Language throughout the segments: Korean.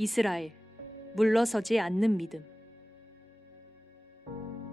이스라엘 물러서지 않는 믿음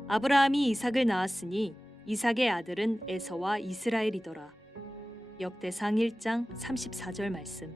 아브라함이 이삭을 낳았으니 이삭의 아들은 에서와 이스라엘이더라. 역대상 1장 34절 말씀.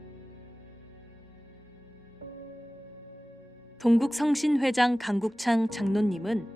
동국 성신회장 강국창 장로님은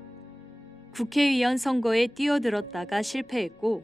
국회의원 선거에 뛰어들었다가 실패했고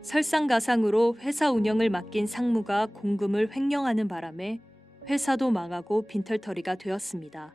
설상가상으로 회사 운영을 맡긴 상무가 공금을 횡령하는 바람에 회사도 망하고 빈털터리가 되었습니다.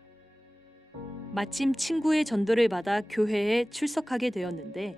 마침 친구의 전도를 받아 교회에 출석하게 되었는데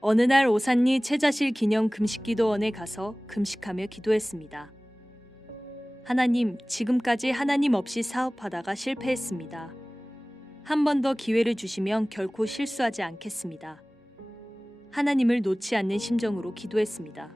어느 날 오산리 채자실 기념 금식기도원에 가서 금식하며 기도했습니다. 하나님, 지금까지 하나님 없이 사업하다가 실패했습니다. 한 번 더 기회를 주시면 결코 실수하지 않겠습니다. 하나님을 놓지 않는 심정으로 기도했습니다.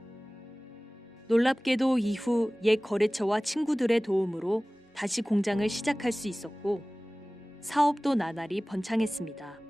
놀랍게도 이후 옛 거래처와 친구들의 도움으로 다시 공장을 시작할 수 있었고 사업도 나날이 번창했습니다.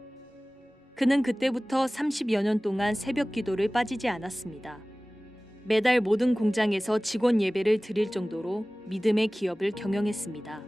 그는 그때부터 30여 년 동안 새벽 기도를 빠지지 않았습니다. 매달 모든 공장에서 직원 예배를 드릴 정도로 믿음의 기업을 경영했습니다.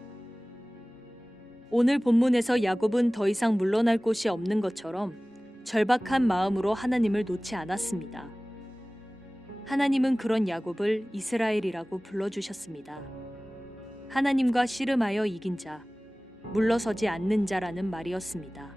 오늘 본문에서 야곱은 더 이상 물러날 곳이 없는 것처럼 절박한 마음으로 하나님을 놓지 않았습니다. 하나님은 그런 야곱을 이스라엘이라고 불러주셨습니다. 하나님과 씨름하여 이긴 자, 물러서지 않는 자라는 말이었습니다.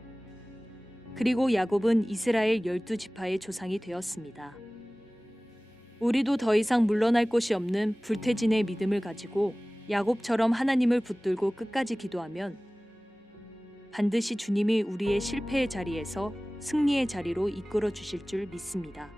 그리고 야곱은 이스라엘 열두 지파의 조상이 되었습니다. 우리도 더 이상 물러날 곳이 없는 불태진의 믿음을 가지고 야곱처럼 하나님을 붙들고 끝까지 기도하면 반드시 주님이 우리의 실패의 자리에서 승리의 자리로 이끌어 주실 줄 믿습니다.